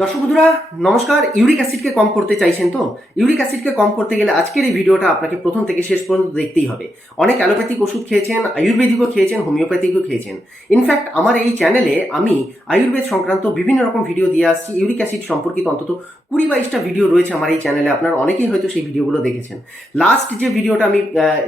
দর্শক বন্ধুরা, নমস্কার। ইউরিক অ্যাসিডকে কম করতে চাইছেন তো? ইউরিক অ্যাসিডকে কম করতে গেলে আজকের এই ভিডিওটা আপনাকে প্রথম থেকে শেষ পর্যন্ত দেখতেই হবে। অনেক অ্যালোপ্যাথিক ওষুধ খেয়েছেন, আয়ুর্বেদিকও খেয়েছেন, হোমিওপ্যাথিকও খেয়েছেন। ইনফ্যাক্ট আমার এই চ্যানেলে আমি আয়ুর্বেদ সংক্রান্ত বিভিন্ন রকম ভিডিও দিয়ে আসছি। ইউরিক অ্যাসিড সম্পর্কিত অন্তত কুড়ি বাইশটা ভিডিও রয়েছে আমার এই চ্যানেলে আপনার অনেকেই হয়তো সেই ভিডিওগুলো দেখেছেন। লাস্ট যে ভিডিওটা আমি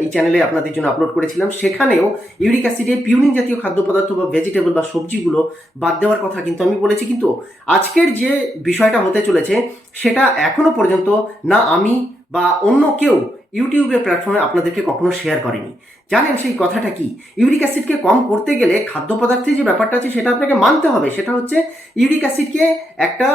এই চ্যানেলে আপনাদের জন্য আপলোড করেছিলাম, সেখানেও ইউরিক অ্যাসিডে পিউরিন জাতীয় খাদ্য পদার্থ বা ভেজিটেবল বা সবজিগুলো বাদ দেওয়ার কথা কিন্তু আমি বলেছি। কিন্তু আজকের যে বিষয়টা হতে চলেছে, সেটা এখনও পর্যন্ত না আমি বা অন্য কেউ ইউটিউবের প্ল্যাটফর্মে আপনাদেরকে কখনো শেয়ার করেনি। জানেন সেই কথাটা কি? ইউরিক অ্যাসিডকে কম করতে গেলে খাদ্য পদার্থের যে ব্যাপারটা আছে, সেটা আপনাকে মানতে হবে। সেটা হচ্ছে ইউরিক অ্যাসিডকে একটা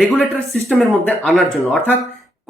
রেগুলেটর সিস্টেমের মধ্যে আনার জন্য। অর্থাৎ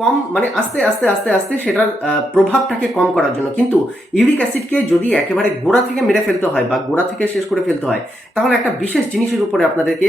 কম মানে আস্তে আস্তে আস্তে আস্তে সেটার প্রভাবটাকে কম করার জন্য। কিন্তু ইউরিক অ্যাসিডকে যদি একেবারে গোড়া থেকে মেরে ফেলতে হয় বা গোড়া থেকে শেষ করে ফেলতে হয়, তাহলে একটা বিশেষ জিনিসের উপরে আপনাদেরকে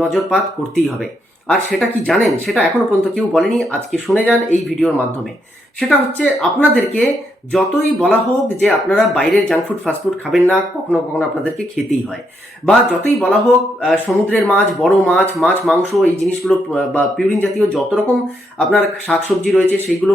নজরপাত করতেই হবে। আর সেটা কি জানেন? সেটা এখনও পর্যন্ত কেউ বলেনি। আজকে শুনে যান এই ভিডিওর মাধ্যমে। সেটা হচ্ছে আপনাদেরকে যতই বলা হোক যে আপনারা বাইরের জাঙ্ক ফুড ফাস্টফুড খাবেন না, কখনো কখনো আপনাদেরকে খেতেই হয়। বা যতই বলা হোক সমুদ্রের মাছ, বড় মাছ মাছ, মাংস, এই জিনিসগুলো বা পিউরিন জাতীয় যত রকম আপনার শাকসবজি রয়েছে, সেইগুলো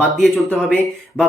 বাদ দিয়ে চলতে হবে। বা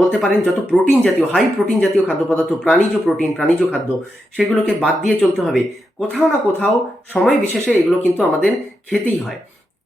বলতে পারেন যত প্রোটিন জাতীয় হাই প্রোটিন জাতীয় খাদ্য পদার্থ প্রাণীজ প্রোটিন প্রাণীজ খাদ্য, সেগুলোকে বাদ দিয়ে চলতে হবে। কোথাও না কোথাও সময় বিশেষে এগুলো কিন্তু আমাদের খেতেই হয়।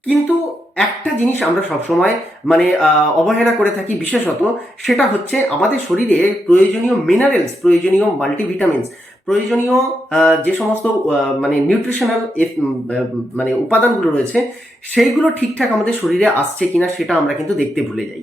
কিন্তু একটা জিনিস আমরা সবসময় মানে অবহেলা করে থাকি বিশেষত, সেটা হচ্ছে আমাদের শরীরে প্রয়োজনীয় মিনারেলস প্রয়োজনীয় মাল্টিভিটামিনস প্রয়োজনীয় যে সমস্ত মানে নিউট্রিশনাল মানে উপাদানগুলো রয়েছে, সেইগুলো ঠিকঠাক আমাদের শরীরে আসছে কিনা সেটা আমরা কিন্তু দেখতে ভুলে যাই।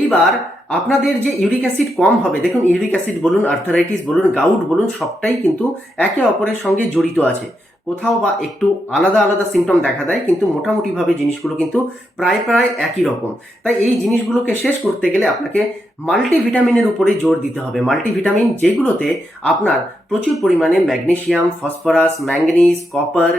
এইবার আপনাদের যে ইউরিক অ্যাসিড কম হবে, দেখুন ইউরিক অ্যাসিড বলুন, আর্থারাইটিস বলুন, গাউট বলুন, সবটাই কিন্তু একে অপরের সঙ্গে জড়িত আছে। কোথাও বা একটু আলাদা আলাদা সিমটম দেখা দেয়, কিন্তু মোটামুটিভাবে জিনিসগুলো কিন্তু প্রায় প্রায় একই রকম। তাই এই জিনিসগুলোকে শেষ করতে গেলে আপনাকে মাল্টিভিটামিনের উপরে জোর দিতে হবে। মাল্টিভিটামিন যেগুলোতে আপনার প্রচুর পরিমাণে magnesium phosphorus manganese copper,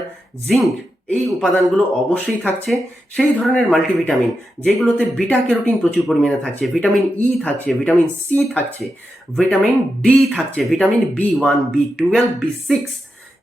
zinc এই উপাদানগুলো অবশ্যই থাকছে। সেই ধরনের মাল্টিভিটামিন যেগুলোতে বিটা ক্যারোটিন প্রচুর পরিমাণে থাকছে ভিটামিন ই থাকছে ভিটামিন সি থাকছে ভিটামিন ডি থাকছে vitamin B one B twelve B six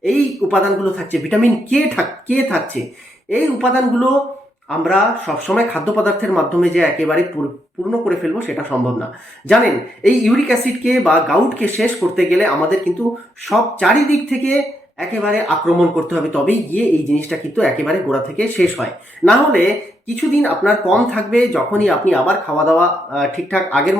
এই উপাদানগুলো থাকছে ভিটামিন কে থাক কে থাকছে। এই উপাদানগুলো আমরা সবসময় খাদ্য পদার্থের মাধ্যমে যে একেবারে পুর- পূর্ণ করে ফেলব সেটা সম্ভব না। জানেন, এই ইউরিক অ্যাসিডকে বা গাউটকে শেষ করতে গেলে আমাদের কিন্তু সব চারিদিক থেকে একেবারে আক্রমণ করতে হবে। তবেই গিয়ে এই জিনিসটা কিন্তু একেবারে গোড়া থেকে শেষ হয়। না হলে কিছুদিন আপনার কম থাকবে, যখনই আপনি আবার খাওয়া দাওয়া ঠিকঠাক আগের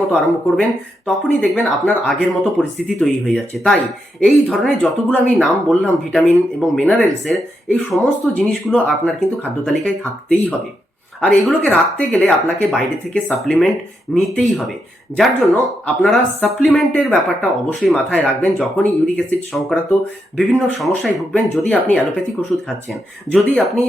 মতো আরম্ভ করবেন, তখনই দেখবেন আপনার আগের মতো পরিস্থিতি তৈরি হয়ে যাচ্ছে। তাই এই ধরনের যতগুলো আমি নাম বললাম, ভিটামিন এবং মিনারেলসের এই সমস্ত জিনিসগুলো আপনার কিন্তু খাদ্য তালিকায় থাকতেই হবে। আর এগুলোকে রাখতে গেলে আপনাকে বাইরে থেকে সাপ্লিমেন্ট নিতেই হবে। যার জন্য আপনারা সাপ্লিমেন্টের ব্যাপারটা অবশ্যই মাথায় রাখবেন যখনই ইউরিক অ্যাসিড সংক্রান্ত বিভিন্ন সমস্যায় ভুগবেন, যদি আপনি অ্যালোপ্যাথিক ওষুধ খাচ্ছেন, যদি আপনি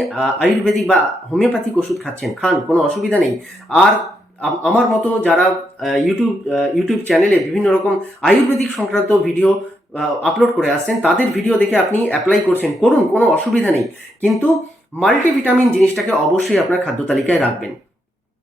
আয়ুর্বেদিক বা হোমিওপ্যাথিক ওষুধ খাচ্ছেন, খান, কোনো অসুবিধা নেই। আর আমার মতো যারা ইউটিউব ইউটিউব চ্যানেলে বিভিন্ন রকম আয়ুর্বেদিক সংক্রান্ত ভিডিও আপলোড করে আসছেন, তাদের ভিডিও দেখে আপনি অ্যাপ্লাই করছেন, করুন, কোনো অসুবিধা নেই। কিন্তু মাল্টিভিটামিন জিনিসটাকে অবশ্যই আপনার খাদ্য তালিকায় রাখবেন।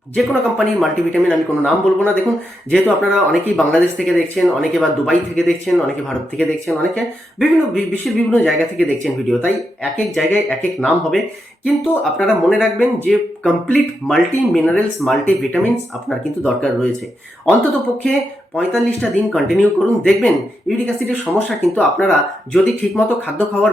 যে কোনো কোম্পানির মাল্টিভিটামিন, আমি কোনো নাম বলব না। দেখুন, যেহেতু আপনারা অনেকেই বাংলাদেশ থেকে দেখছেন, অনেকে বা দুবাই থেকে দেখছেন, অনেকে ভারত থেকে দেখছেন, অনেকে বিভিন্ন বিশ্বের বিভিন্ন জায়গা থেকে দেখছেন ভিডিও তাই এক এক জায়গায় এক এক নাম হবে। কিন্তু আপনারা মনে রাখবেন যে complete multi minerals multi vitamins আপনার কিন্তু দরকার রয়েছে। অন্তত পক্ষে পঁয়তাল্লিশটা দিন কন্টিনিউ করুন। দেখবেন ইউরিক অ্যাসিডের সমস্যা কিন্তু আপনারা যদি ঠিকমতো খাদ্য খাওয়ার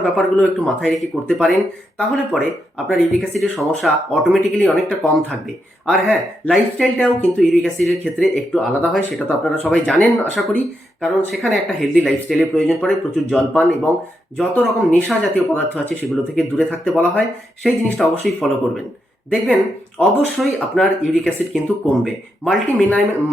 ব্যাপারগুলো একটু মাথায় রেখে করতে পারেন, তাহলে পরে আপনার ইউরিক অ্যাসিডের সমস্যা অটোমেটিক্যালি অনেকটা কম থাকবে। আর হ্যাঁ লাইফস্টাইলটাও কিন্তু ইউরিক অ্যাসিডের ক্ষেত্রে একটু আলাদা হয়, সেটা তো আপনারা সবাই জানেন, আশা করি। কারণ সেখানে একটা হেলদি লাইফস্টাইলের প্রয়োজন পড়ে, প্রচুর জলপান এবং যত রকম নেশা জাতীয় পদার্থ আছে, সেগুলো থেকে দূরে থাকতে বলা হয়। সেই জিনিসটা অবশ্যই ফলো করবেন। দেখবেন, অবশ্যই আপনার ইউরিক অ্যাসিড কিন্তু কমবে। মাল্টি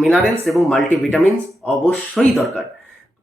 মিনারেলস এবং মাল্টি ভিটামিনস অবশ্যই দরকার।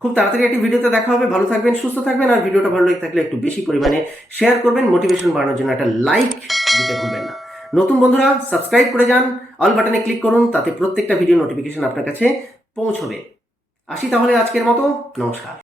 খুব তাড়াতাড়ি একটি ভিডিওতে দেখা হবে। ভালো থাকবেন, সুস্থ থাকবেন আর ভিডিওটা ভালো লেগে থাকলে একটু বেশি পরিমাণে শেয়ার করবেন। মোটিভেশন বাড়ানোর জন্য একটা লাইক দিতে ভুলবেন না। নতুন বন্ধুরা সাবস্ক্রাইব করে যান। অল বাটনে ক্লিক করুন, তাতে প্রত্যেকটা ভিডিও নোটিফিকেশন আপনার কাছে পৌঁছবে। আসি তাহলে আজকের মতো। নমস্কার।